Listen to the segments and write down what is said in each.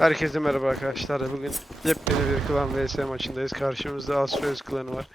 Herkese merhaba arkadaşlar. Bugün yepyeni bir klan vs maçındayız. Karşımızda Astroz klanı var.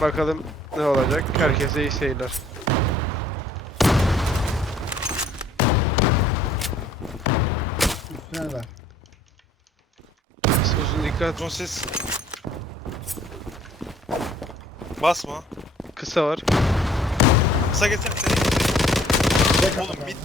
Bakalım ne olacak. Herkese iyi seyirler. Üstüne ver. Uzun dikkat. Uzun ses. Basma. Kısa var. Kısa geçsene seni. Oğlum mid.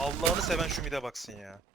Allah'ını seven şu mid'e baksın ya.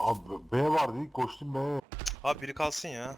Abi B vardı ilk koştum B'ye. Abi biri kalsın ya.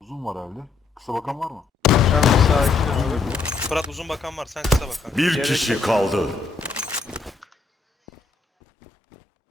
Uzun var herhalde. Kısa bakan var mı? Tamam sakin ol. Fırat uzun bakan var sen kısa bakan. Bir Gerek kişi yok. kaldı.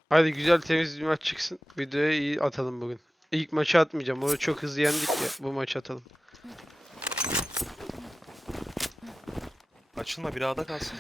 Hadi güzel temiz bir maç çıksın. Videoya iyi atalım bugün. İlk maçı atmayacağım. Onu çok hızlı yendik ya. Bu maçı atalım. Açılma biri A'da kalsın.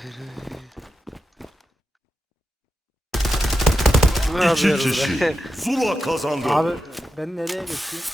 Ne İki yapıyoruz kişi. Zula kazandı. Abi ben nereye geçeyim?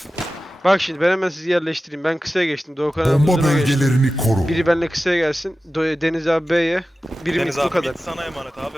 Bak şimdi ben hemen sizi yerleştireyim. Ben kısaya geçtim. Doğukan abi Bomba uzuna geçti. bölgelerini koru. Biri benimle kısaya gelsin. Do- Deniz abi B'ye. Biri Deniz bu abi kadar. mid sana emanet abi.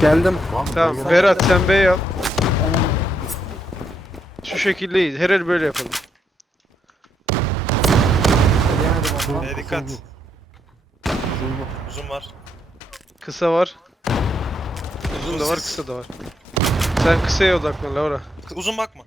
Geldim. Tamam. Berat sen B'ye al. Şu şekildeyiz. Her el böyle yapalım. E dikkat. Uzun var. Kısa var. Uzun da var, kısa da var. Sen kısaya odaklan Laura. Uzun bakma.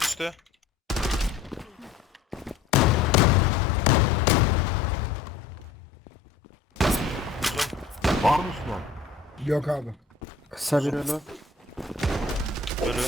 Üste. Var mı üstüne? Yok abi. Kısa bir ölü. Ölü.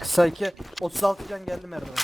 Kısa 2. 36 can geldi merdiven.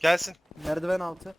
Gelsin. Merdiven altı.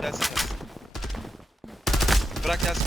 Gelsin gelsin. Bırak gelsin.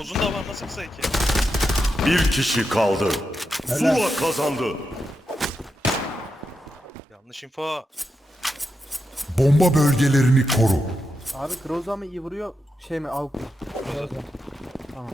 Uzun da var nasıl kısa iki? Bir kişi kaldı. Zula kazandı. Yanlış info. Bomba bölgelerini koru. Abi Groza mı iyi vuruyor şey mi Avuk mu?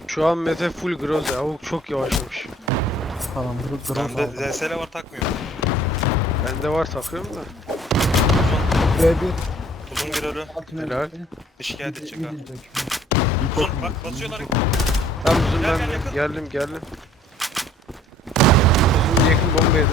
Şu an Mete full Groza. Avuk çok yavaşlamış. Falan Gro- Groza. Avuk. Bende ZSL var takmıyor. Bende var takıyorum da. B1 terörü. Helal. Dış geldi çıkar. Bak basıyorlar. Tam uzun Gel, ben Geldim geldim. Uzun yakın bombaydı.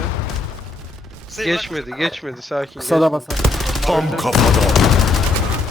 Kısayı bırak. Geçmedi geçmedi sakin. Kısa da basar. Tam kafada.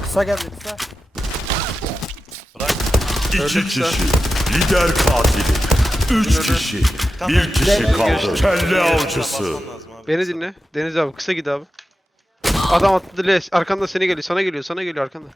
Kısa geldi kısa. Bırak. Öldü İki kişi. Lider katili. Üç Öldü. kişi. Tamam. Bir kişi Gel, kaldı. Kelle avcısı. Beni dinle. Deniz abi kısa git abi. Adam atladı les. Arkanda seni geliyor. Sana geliyor. Sana geliyor arkanda.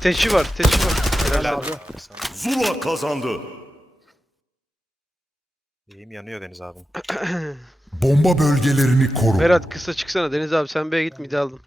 Teçi var. Teçi var. Helal abi. Zula kazandı. İyiyim yanıyor Deniz abi. Bomba bölgelerini koru. Berat kısa çıksana. Deniz abi sen B'ye git midi aldın.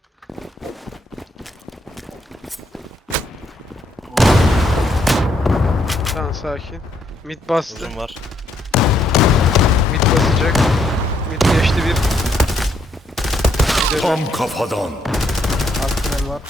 Tamam sakin. Mid bastı. Uzun var. Mid basacak. Mid geçti bir. Tam kafadan. Tünel var.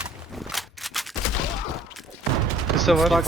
kısa var. Bak.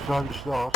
Üstüne bir şey var.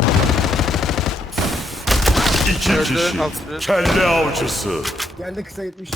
İki kişi. alt tünel. Kelle avcısı. Geldi kısa 70.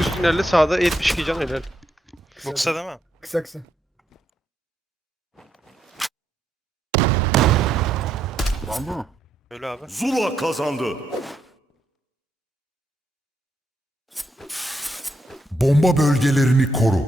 Üst tünelde sağda 72 can helal. Bu kısa değil mi? Kısa kısa. Geldi mi? Ölü abi. Zula kazandı. Bomba bölgelerini koru.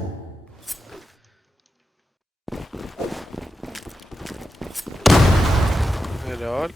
Helal.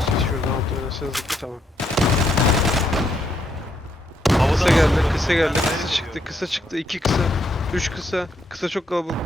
Siz şuradan zıplı tamam. Kısa geldi, kısa geldi, kısa çıktı, kısa çıktı, iki kısa, üç kısa, kısa çok kalabalık.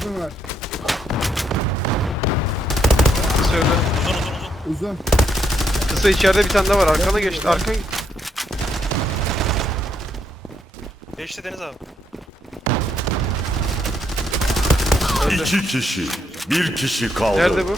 Uzun var. Kısa öyle. Uzun uzun uzun. Uzun. Kısa içeride bir tane daha var, arkana geçti, arkana Geçti Deniz abi. öldü. İki kişi. Bir kişi kaldı. Nerede bu?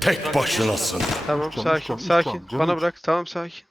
Tek başınasın. Tamam, sakin, sakin. Bana bırak, tamam sakin.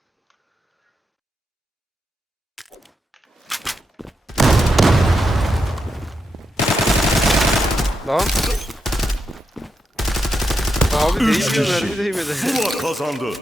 Lan. Abi Üç değmiyor, kişi. mermi değmedi. Zula kazandı.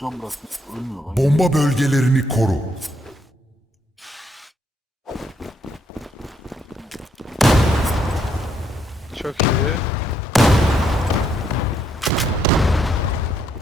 pozisyon. Ölmüyor lan. Bomba bölgelerini koru. Çok iyi.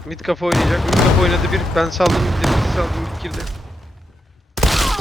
Mid kafa oynayacak. Mid kafa oynadı bir. Ben saldım mid, mid saldım mid girdi.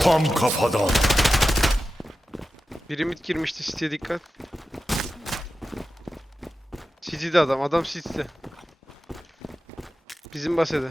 Tam kafadan. Biri mid girmişti City'ye dikkat. City'de adam. Adam City'de. Bizim basede.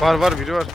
Var var biri var.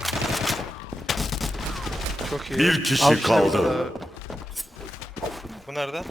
Çok iyi. Bir kişi Al işte kaldı. Bu nerede?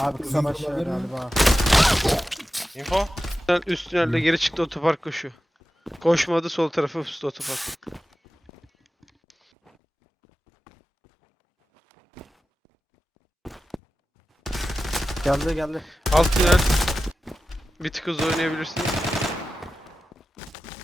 Abi kısa başlıyor galiba. Info. Tünel- Üst tünelde geri çıktı otopark koşuyor. Koşmadı sol tarafı üstü otopark. Geldi geldi. Alt tünel. Bir tık hızlı oynayabilirsin.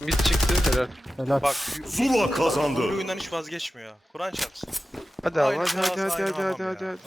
Mid çıktı helal. Helal. Bak. Zula kazandı. Bu oyundan hiç vazgeçmiyor. Kur'an çarpsın. Hadi abi hadi hadi hadi hadi hadi hadi. hadi.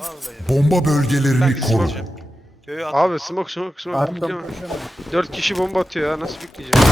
Bomba bölgelerini koru. at. Abi smoke smoke smoke bekleme. 4 kişi bomba atıyor ya nasıl bekleyeceğim?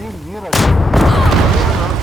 Niye, niye abi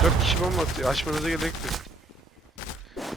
4 kişi bomba atıyor açmanıza gerek yok.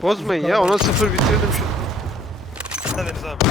Bozmayın ya ona 0 bitirdim şu. Deniz abi.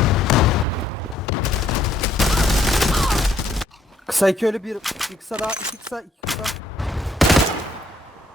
Kısa iki ölü bir, bir kısa daha, iki kısa, iki kısa.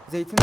Zeytin.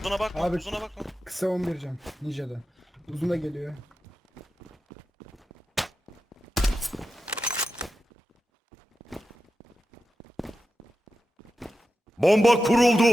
Uzuna bakma. Abi- Uzuna bakma. Kısa 11 can. Ninja'da. Uzun da geliyor. Bomba kuruldu.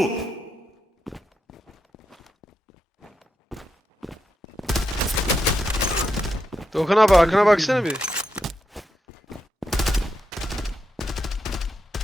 Dokan abi arkana baksana bir.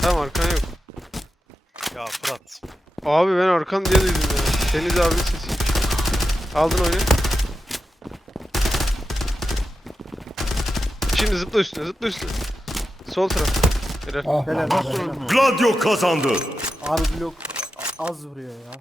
Tamam arkan yok. Ya Fırat. Abi ben arkan diye duydum ya. Deniz abinin sesiymiş. Aldın oyunu. Şimdi zıpla üstüne zıpla üstüne. Sol taraf. Helal. Ah Helal. Gladio kazandı. Abi blok az vuruyor ya.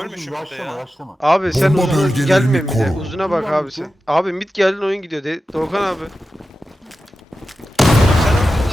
Ölmüşüm bir de yaşlama ya. yaşlama. Abi sen Bomba uzun bölgelerini gelme bir de. koru. Uzuna bak abi sen. Abi mid geldin oyun gidiyor. De Doğukan abi.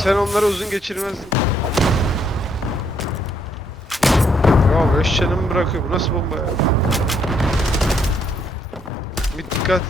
Sen onları uzun geçirmezdin. 5 canımı bırakıyor. Bu nasıl bomba ya? Mid dikkat.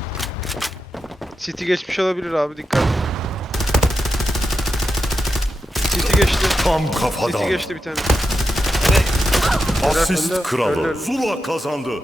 City geçmiş olabilir abi dikkat. City geçti. Tam City kafadan. geçti bir tane. Asist kralı. Zula kazandı.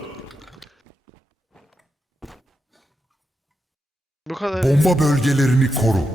Bu kadar. Bomba bölgelerini koru.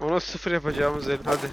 Ona sıfır yapacağımız el. Hadi.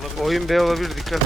Olabilir. Oyun B olabilir dikkat.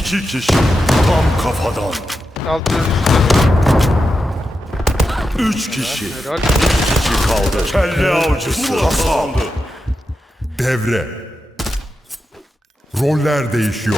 İki kişi. Tam kafadan. Altına. Üç kişi. Helal. kişi kaldı. Kelle avcısı. Kazandı. Devre. Roller değişiyor.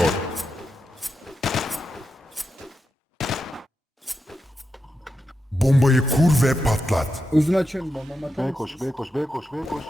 Bombayı kur ve patlat. Uzun açıyorum bombamı atar B koş, B koş, B koş, B koş.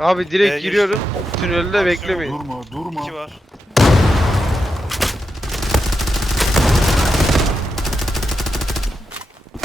Abi direkt B'ye giriyorum. Tünelde beklemeyin. Durma, durma. İki var.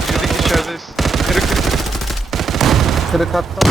Girdik içerideyiz. Kırık kırık. Kırık attım.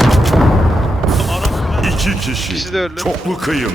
Adam İki kişi. İkisi de öldü. Çoklu kıyım.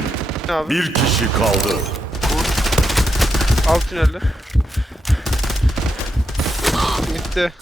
Ne abi? Bir kişi kaldı. Alt tünelde. Bitti.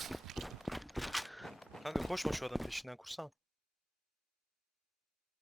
Kanka koşma şu adam peşinden kursana.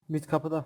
Mid kapıda.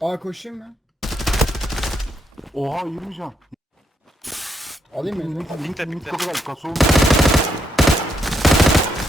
A koşayım mı? Oha 20 can. Alayım mı? Mid, mid, Bitti, mid bitti. kapı geldi. Kasa olmuş.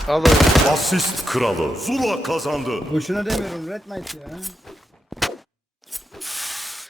Al onu. Asist kralı. Zula kazandı. Boşuna demiyorum Red Knight ya.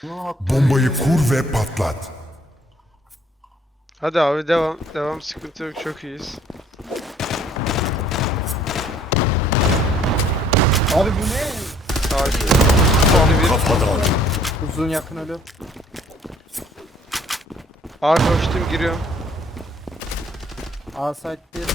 Bombayı kur ve patlat. Hadi abi devam. Devam sıkıntı yok. Çok iyiyiz. Abi bu ne? Sakin. Tam kafadan. Uzun yakın ölü. A koştum giriyorum. A site bir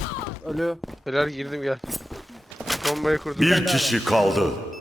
ölü. Helal girdim gel. Bombayı kurdum. Bir kişi kaldı.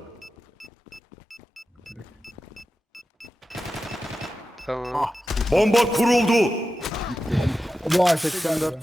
Tamam. Ah, Bomba kuruldu. Bu açtı 84. galiba.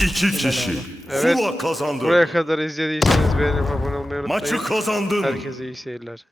İki kişi. Evet. Zula kazandı. Buraya kadar izlediyseniz beğenip abone olmayı unutmayın. Maçı kazandın. Herkese iyi seyirler.